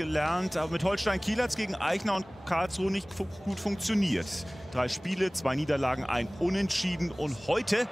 gelernt. Aber mit Holstein Kiel hat es gegen Eichner und Karlsruhe nicht fu gut funktioniert. Drei Spiele, zwei Niederlagen, ein Unentschieden. Und heute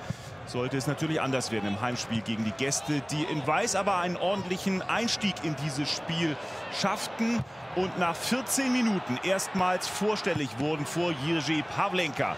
sollte es natürlich anders werden im Heimspiel gegen die Gäste, die in Weiß aber einen ordentlichen Einstieg in dieses Spiel schafften und nach 14 Minuten erstmals vorstellig wurden vor Jiří Pavlenka.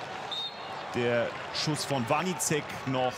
Der Schuss von Wanicek noch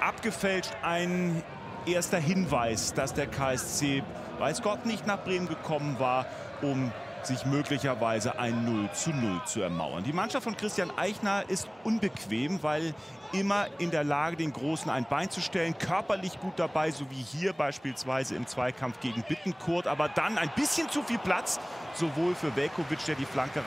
abgefälscht. Ein erster Hinweis, dass der KSC, weiß Gott, nicht nach Bremen gekommen war, um sich möglicherweise ein 0 zu 0 zu ermauern. Die Mannschaft von Christian Eichner ist unbequem, weil immer in der Lage, den Großen ein Bein zu stellen. Körperlich gut dabei, so wie hier beispielsweise im Zweikampf gegen Bittenkurt. Aber dann ein bisschen zu viel Platz, sowohl für Velkovic, der die Flanke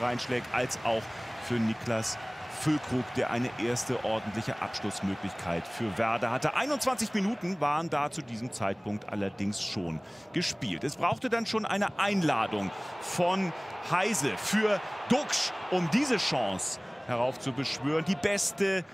reinschlägt, als auch für Niklas Füllkrug, der eine erste ordentliche Abschlussmöglichkeit für Werder hatte. 21 Minuten waren da zu diesem Zeitpunkt allerdings schon gespielt. Es brauchte dann schon eine Einladung von Heise für Duxch, um diese Chance heraufzubeschwören. Die beste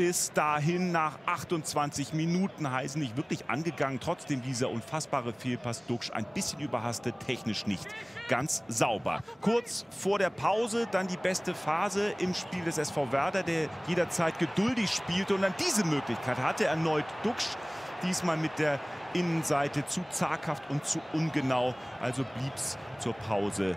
bis dahin nach 28 Minuten heißen nicht wirklich angegangen. Trotzdem dieser unfassbare Fehlpass Duxch ein bisschen überhastet, technisch nicht ganz sauber. Kurz vor der Pause dann die beste Phase im Spiel des SV Werder, der jederzeit geduldig spielte und dann diese Möglichkeit hatte erneut Duxch. Diesmal mit der Innenseite zu zaghaft und zu ungenau. Also blieb es zur Pause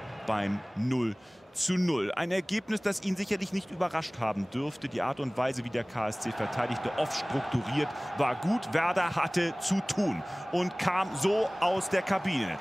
beim 0 zu 0. Ein Ergebnis, das ihn sicherlich nicht überrascht haben dürfte. Die Art und Weise, wie der KSC verteidigte, oft strukturiert, war gut. Werder hatte zu tun und kam so aus der Kabine.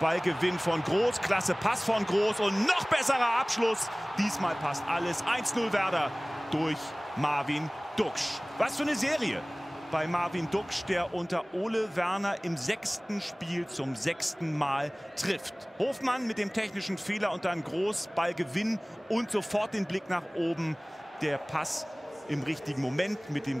Ballgewinn von Groß, klasse Pass von Groß und noch besserer Abschluss. Diesmal passt alles. 1-0 Werder durch Marvin Duksch. Was für eine Serie bei Marvin Duksch, der unter Ole Werner im sechsten Spiel zum sechsten Mal trifft. Hofmann mit dem technischen Fehler und dann Großballgewinn und sofort den Blick nach oben. Der Pass im richtigen Moment mit dem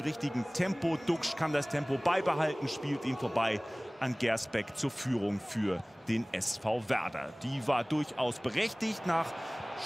richtigen Tempo. Duksch kann das Tempo beibehalten, spielt ihn vorbei an Gersbeck zur Führung für den SV Werder. Die war durchaus berechtigt nach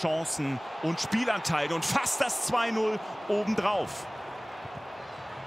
Chancen und Spielanteilen und fast das 2-0 obendrauf.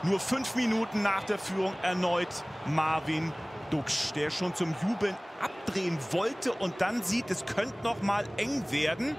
Nur fünf Minuten nach der Führung erneut Marvin Duksch, der schon zum Jubeln abdrehen wollte und dann sieht, es könnte noch mal eng werden.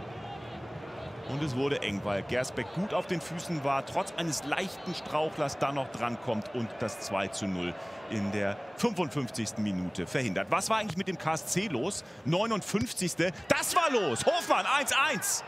Und es wurde eng, weil Gersbeck gut auf den Füßen war, trotz eines leichten Strauchlers da noch drankommt und das 2 zu 0 in der 55. Minute verhindert. Was war eigentlich mit dem KSC los? 59. Das war los. Hofmann 1-1.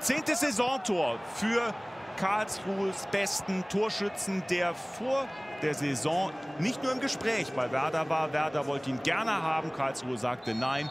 Zehntes Saisontor für Karlsruhes besten Torschützen, der vor der Saison nicht nur im Gespräch bei Werder war. Werder wollte ihn gerne haben, Karlsruhe sagte nein.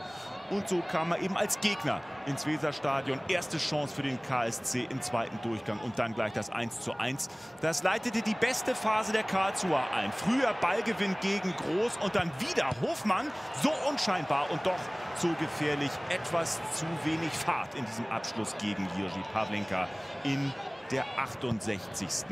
Und so kam er eben als Gegner ins Weserstadion. Erste Chance für den KSC im zweiten Durchgang und dann gleich das 1 zu 1. Das leitete die beste Phase der Karlsruher ein. Früher Ballgewinn gegen Groß und dann wieder Hofmann. So unscheinbar und doch so gefährlich. Etwas zu wenig Fahrt in diesem Abschluss gegen Jiří Pavlenka in der 68.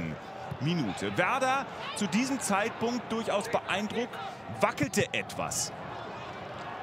Minute. Werder zu diesem Zeitpunkt durchaus beeindruckt, wackelte etwas.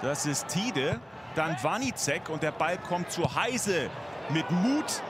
Das ist Tide, dann Wanicek und der Ball kommt zu Heise mit Mut.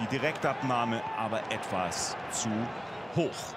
Die Direktabnahme aber etwas zu hoch.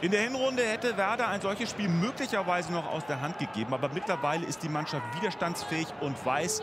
In der Hinrunde hätte Werder ein solches Spiel möglicherweise noch aus der Hand gegeben. Aber mittlerweile ist die Mannschaft widerstandsfähig und weiß,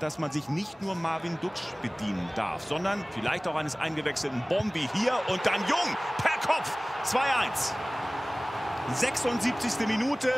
dass man sich nicht nur Marvin Duksch bedienen darf, sondern vielleicht auch eines eingewechselten Bombi hier und dann Jung per Kopf 2-1. 76. Minute.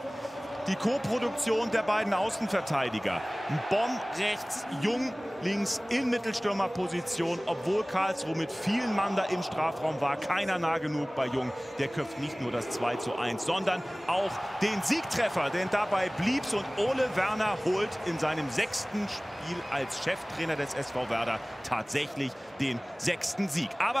Die Co-Produktion der beiden Außenverteidiger. Bomb rechts, Jung links in Mittelstürmerposition, obwohl Karlsruhe mit vielen Mann da im Strafraum war. Keiner nah genug bei Jung. Der köpft nicht nur das 2 zu 1, sondern auch den Siegtreffer. Denn dabei blieb's und Ole Werner holt in seinem sechsten Spiel als Cheftrainer des SV Werder tatsächlich den sechsten Sieg. Aber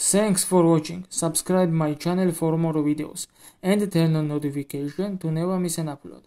Thanks for watching. Subscribe my channel for more videos and turn on notification to never miss an upload.